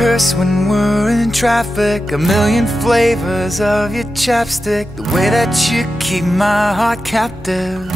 worse when we're in traffic. A million flavors of your chapstick. The way that you keep my heart captive.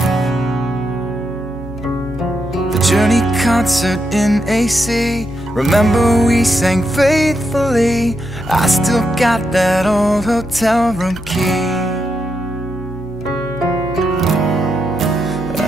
The Journey concert in AC. Remember we sang faithfully. I still got that old hotel room key.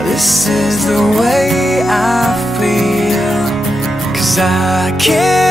This is the way I feel. Cause I can't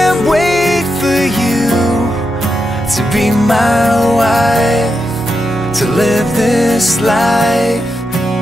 to be my wife, to live this life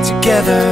together.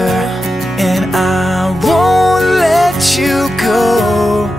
And I won't let you go.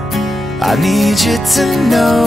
I need you to know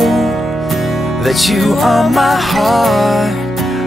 that you are my heart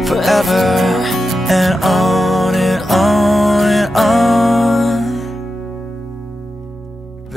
forever and on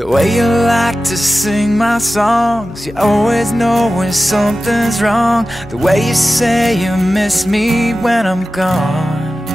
The way you like to sing my songs, you always know when something's wrong. The way you say you miss me when I'm gone.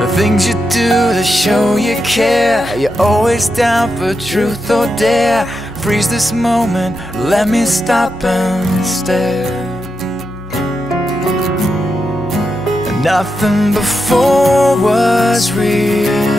The things you do to show you care, you're always down for truth or dare. Freeze this moment, let me stop and stare. Nothing before was real.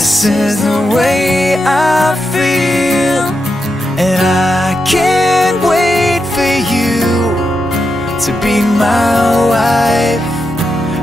This is the way I feel, and I can't wait for you to be my wife,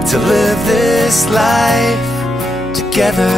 to live this life together,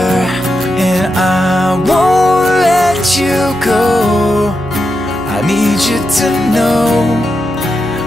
and I won't let you go. I need you to know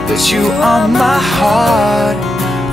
that you are my heart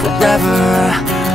forever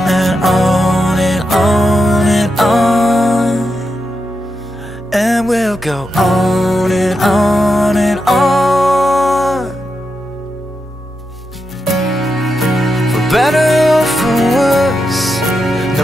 and on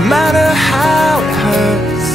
no matter how it hurts,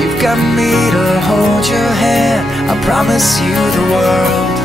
you've got me to hold your hand. I promise you the world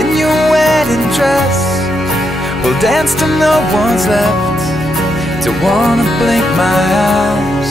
in your wedding dress. We'll dance till no one's left. Don't wanna blink my eyes.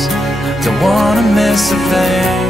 Don't wanna miss a thing.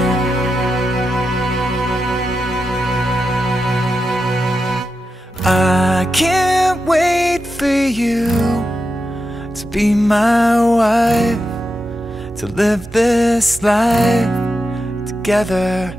I can't wait for you to be my wife, to live this life together,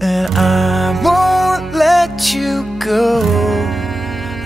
and I won't let you go.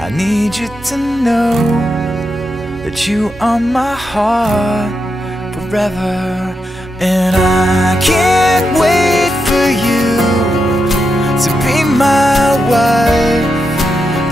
I need you to know that you are my heart forever, and I can't wait for you to be my wife,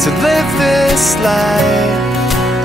to live this life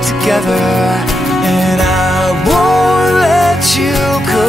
together, and I won't let you go.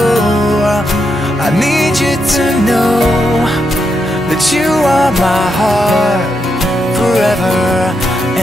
I need you to know that you are my heart forever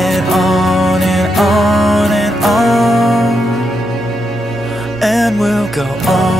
and on and on and on and we'll go on